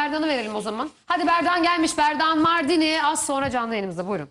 Berdan'ı verelim o zaman. Hadi Berdan gelmiş. Berdan Mardini az sonra canlı yayınımızda. Buyurun.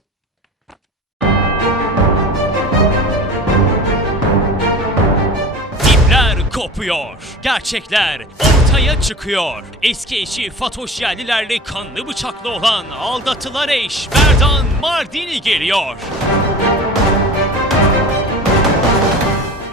İpler kopuyor. Gerçekler ortaya çıkıyor. Eski eşi Fatoş Yerlilerle kanlı bıçaklı olan aldatılar eş Berdan Mardini geliyor.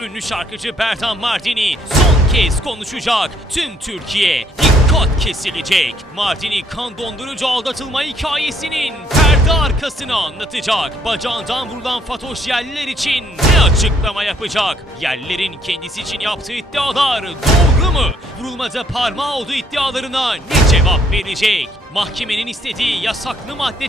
Ünlü şarkıcı Berdan Mardini son kez konuşacak. Tüm Türkiye dikkat kesilecek. Mardini kan dondurucu aldatılma hikayesinin perde arkasını anlatacak. Bacağından vurulan Fatoş Yerliler için ne açıklama yapacak? Yerlilerin kendisi için yaptığı iddialar doğru mu? Vurulmada parmağı olduğu iddialarına ne cevap verecek? Mahkemenin istediği yasaklı madde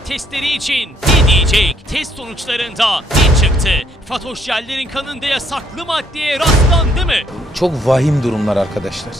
testleri için ne diyecek? Test sonuçlarında ne çıktı? Fatoş Yerlilerin kanında yasaklı maddeye rastlandı mı? Çok vahim durumlar arkadaşlar.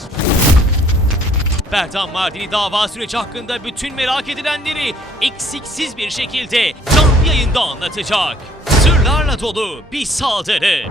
Berdan Mardini dava süreci hakkında bütün merak edilenleri eksiksiz bir şekilde canlı yayında anlatacak. Sırlarla dolu bir saldırı.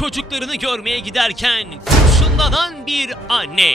Çocuklarını görmeye giderken kurşunlanan bir anne.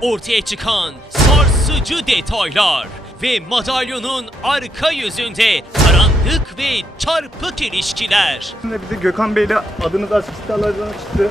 Ortaya çıkan sarsıcı detaylar ve madalyonun arka yüzünde karanlık ve çarpık ilişkiler. Bir de Gökhan Bey'le adınız açık iddialardan çıktı.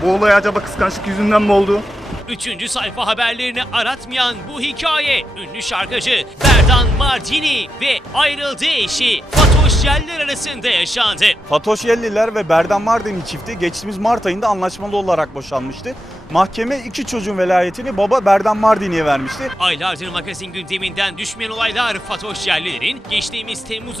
Bu olay acaba kıskançlık yüzünden mi oldu? Üçüncü sayfa haberlerini aratmayan bu hikaye ünlü şarkıcı Berdan Mardini ve ayrıldığı eşi Fatoş Yeller arasında yaşandı. Fatoş Yelliler ve Berdan Mardini çifti geçtiğimiz Mart ayında anlaşmalı olarak boşanmıştı. Mahkeme iki çocuğun velayetini baba Berdan Mardini'ye vermişti. Aylardır magazin gündeminden düşmeyen olaylar Fatoş Yerliler'in geçtiğimiz Temmuz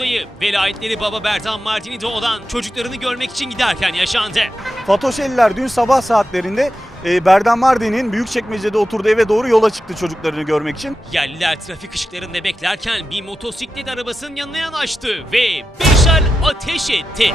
ayı velayetleri baba Berdan Mardini'de olan çocuklarını görmek için giderken yaşandı. Fatoş Yelliler dün sabah saatlerinde e, Berdan Mardini'nin Büyükçekmece'de oturduğu eve doğru yola çıktı çocuklarını görmek için. Yerliler trafik ışıklarında beklerken bir motosiklet arabasının yanına yanaştı ve beşer ateş etti.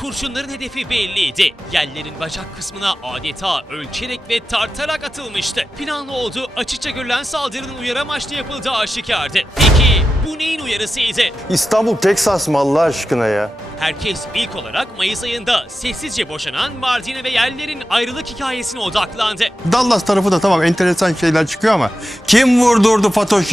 Kurşunların hedefi belliydi. Yerlerin bacak kısmına adeta ölçerek ve tartarak atılmıştı. Planlı olduğu açıkça görülen saldırının uyarı amaçlı yapıldığı aşikardı. Peki bu neyin uyarısıydı? İstanbul, Teksas mı Allah aşkına ya? Herkes ilk olarak Mayıs ayında sessizce boşanan Mardini ve yerlerin ayrılık hikayesine odaklandı. Dallas tarafı da tamam enteresan şeyler çıkıyor ama kim vurdurdu Fatoş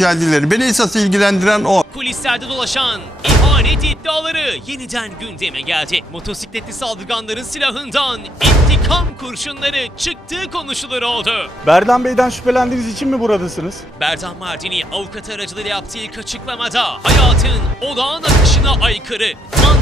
Yeldileri? Beni esas ilgilendiren o. Kulislerde dolaşan ihanet iddiaları yeniden gündeme geldi. Motosikletli saldırganların silahından intikam kurşunları çıktığı konuşulur oldu. Berdan Bey'den şüphelendiğiniz için mi buradasınız? Berdan Mardini avukat aracılığıyla yaptığı ilk açıklamada hayatın olağan akışına aykırı,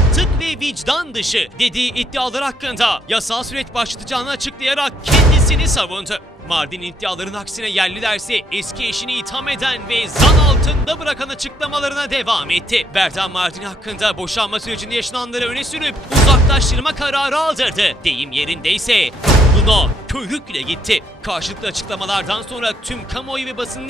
mantık ve vicdan dışı dediği iddialar hakkında yasal süreç başlatacağını açıklayarak kendisini savundu. Mardin iddiaların aksine yerlilerse eski eşini itham eden ve zan altında bırakan açıklamalarına devam etti. Berdan Mardin hakkında boşanma sürecinde yaşananları öne sürüp uzaklaştırma kararı aldırdı. Deyim yerindeyse buna körükle gitti. Karşılıklı açıklamalardan sonra tüm kamuoyu ve basının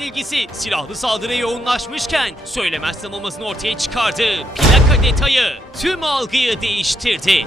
ilgisi silahlı saldırıya yoğunlaşmışken söylemezsem olmasını ortaya çıkardı. Plaka detayı tüm algıyı değiştirdi.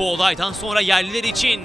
Bu olaydan sonra yerliler için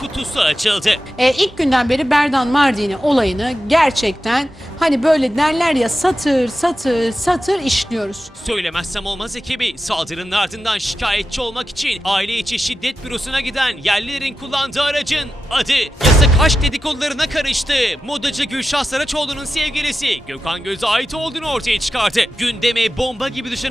kutusu açıldı. E, ilk günden beri Berdan Mardini olayını gerçekten hani böyle derler ya satır satır satır işliyoruz. Söylemezsem olmaz ekibi saldırının ardından şikayetçi olmak için aile içi şiddet bürosuna giden yerlilerin kullandığı aracın adı yasak aşk dedikodularına karıştı. Modacı Gülşah Saraçoğlu'nun sevgilisi Gökhan Göz'e ait olduğunu ortaya çıkardı. Gündeme bomba gibi düşen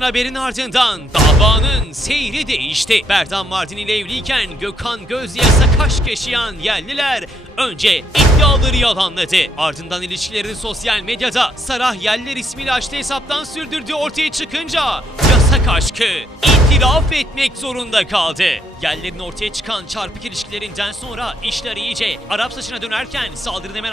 haberin ardından davanın seyri değişti. Berdan Mardin ile evliyken Gökhan Göz yasak aşk yaşayan yerliler önce iddiaları yalanladı. Ardından ilişkilerini sosyal medyada Sarah Yeller ismiyle açtığı hesaptan sürdürdüğü ortaya çıkınca yasak aşkı itiraf etmek zorunda kaldı. Yerlerin ortaya çıkan çarpık ilişkilerinden sonra işler iyice Arap saçına dönerken saldırının hemen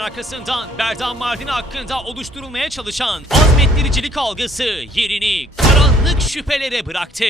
arkasından Berdan Mardin hakkında oluşturulmaya çalışan azmettiricilik algısı yerini karanlık şüphelere bıraktı.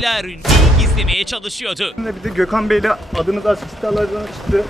Geldiler. Neyi gizlemeye çalışıyordu? Bir de Gökhan Bey'le adınız açık iddialardan çıktı.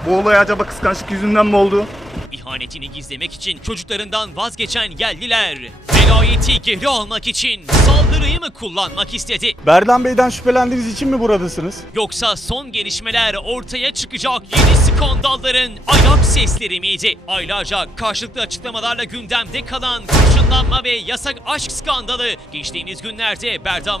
Bu olay acaba kıskançlık yüzünden mi oldu? İhanetini gizlemek için çocuklarından vazgeçen yerliler velayeti geri almak için saldırıyı mı kullanmak istedi? Berdan Bey'den şüphelendiğiniz için mi buradasınız? Yoksa son gelişmeler ortaya çıkacak yeni skandalların ayak sesleri miydi? Aylarca karşılıklı açıklamalarla gündemde kalan kurşunlanma ve yasak aşk skandalı geçtiğimiz günlerde Berdan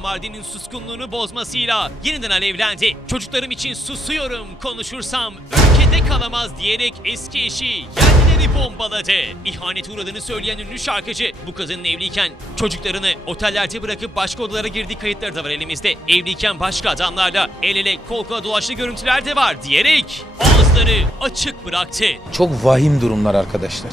Mardin'in suskunluğunu bozmasıyla yeniden alevlendi. Çocuklarım için susuyorum konuşursam ülkede kalamaz diyerek eski eşi yerlileri bombaladı. İhanet uğradığını söyleyen ünlü şarkıcı bu kadının evliyken çocuklarını otellerde bırakıp başka odalara girdiği kayıtları da var elimizde. Evliyken başka adamlarla el ele kol kola dolaştığı görüntüler de var diyerek ağızları açık bıraktı. Çok vahim durumlar arkadaşlar.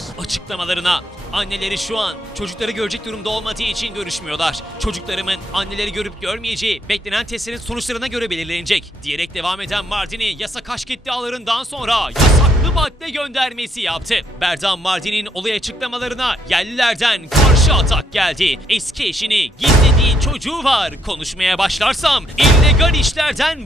Açıklamalarına anneleri şu an çocukları görecek durumda olmadığı için görüşmüyorlar. Çocuklarımın anneleri görüp görmeyeceği beklenen testlerin sonuçlarına göre belirlenecek diyerek devam eden Mardin'i yasak aşk iddialarından sonra yasaklı madde göndermesi yaptı. Berdan Mardin'in olay açıklamalarına yerlilerden karşı atak geldi. Eski eşini gizlediği çocuğu var konuşmaya başlarsam illegal işlerden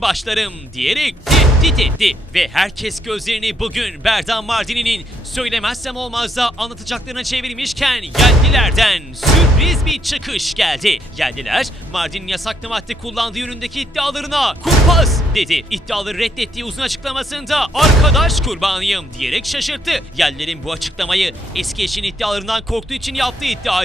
başlarım diyerek tehdit etti. Ve herkes gözlerini bugün Berdan Mardini'nin söylemezsem olmaz da anlatacaklarına çevirmişken yerlilerden sürpriz bir çıkış geldi. Yerliler Mardin'in yasaklı madde kullandığı yönündeki iddialarına kumpas dedi. İddiaları reddettiği uzun açıklamasında arkadaş kurbanıyım diyerek şaşırttı. Yerlilerin bu açıklamayı eski eşinin iddialarından korktuğu için yaptığı iddia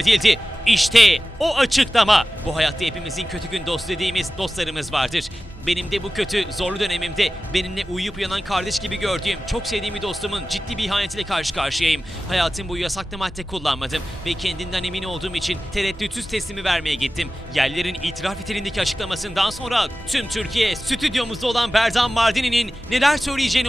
edildi. İşte o açıklama. Bu hayatta hepimizin kötü gün dostu dediğimiz dostlarımız vardır. Benim de bu kötü, zorlu dönemimde benimle uyuyup uyanan kardeş gibi gördüğüm, çok sevdiğim dostumun ciddi bir ihanetiyle karşı karşıyayım. Hayatım boyu yasaklı madde kullanmadım ve kendinden emin olduğum için tereddütsüz teslimi vermeye gittim. Yerlerin itiraf niteliğindeki açıklamasından sonra tüm Türkiye stüdyomuzda olan Berdan Mardini'nin neler söyleyeceğine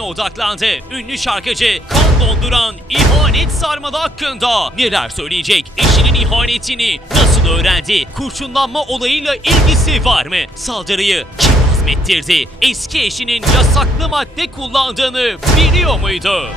odaklandı. Ünlü şarkıcı kan donduran ihanet sarmalı hakkında neler söyleyecek? Eşinin ihanetini nasıl öğrendi? Kurşunlanma olayıyla ilgisi var mı? Saldırıyı kim azmettirdi? Eski eşinin yasaklı madde kullandığını biliyor muydu?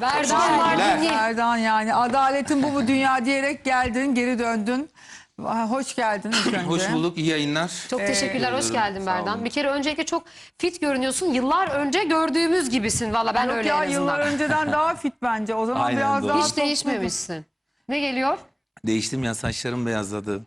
Berdan Mardini. Erdan yani adaletin bu bu dünya diyerek geldin geri döndün. Vay, Hoş geldin ilk önce. Hoş bulduk, iyi yayınlar. Çok teşekkürler. Hoş geldin Berdan. Bir kere öncelikle çok fit görünüyorsun. Yıllar önce gördüğümüz gibisin. Valla ben Yok öyle ya en azından. yıllar önceden daha fit bence. O zaman Aynen biraz doğru. daha Hiç değişmemişsin. Ne geliyor? Değiştim ya saçlarım beyazladı.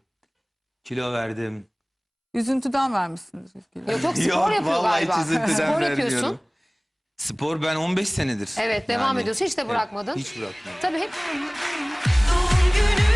Kilo verdim. Üzüntüden vermişsiniz. Yok, yok spor Yok, yapıyor vallahi galiba. hiç üzüntüden Spor yapıyorsun. vermiyorum. Spor ben 15 senedir. Evet devam Yani, ediyorsun. Hiç de bırakmadın. Hiç bırakmadım. Tabii hep Doğum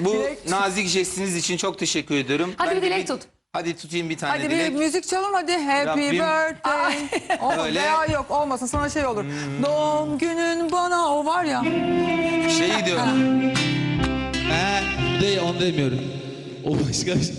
Bu nazik jestiniz için çok teşekkür ediyorum. Hadi Ben bir de dilek tut. Hadi tutayım bir tane Hadi bir dilek. müzik çalın hadi. Happy Rabbim- birthday. Olmaz Öyle. veya yok olmasın sana şey olur. Doğum günün bana o var ya. Şey diyorum. Ha, de onu demiyorum. O başka bir şey.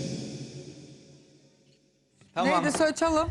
Tamam. Neydi söyle çalın.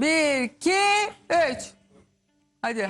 Bir, iki, üç. Hadi.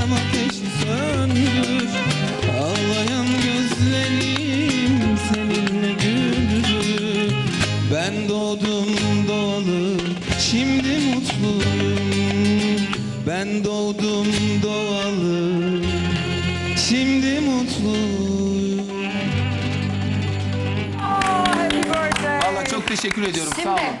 Teşekkür ediyorum. Sağ olun. Şimdi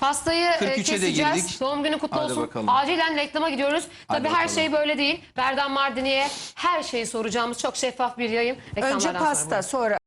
pastayı e, 43'e de keseceğiz. Doğum günü kutlu Hadi olsun. bakalım. Acilen reklama gidiyoruz. Tabii her bakalım. şey böyle değil. Berdan Mardini'ye her şeyi soracağımız çok şeffaf bir yayın. Reklamlardan Önce sonra pasta sonra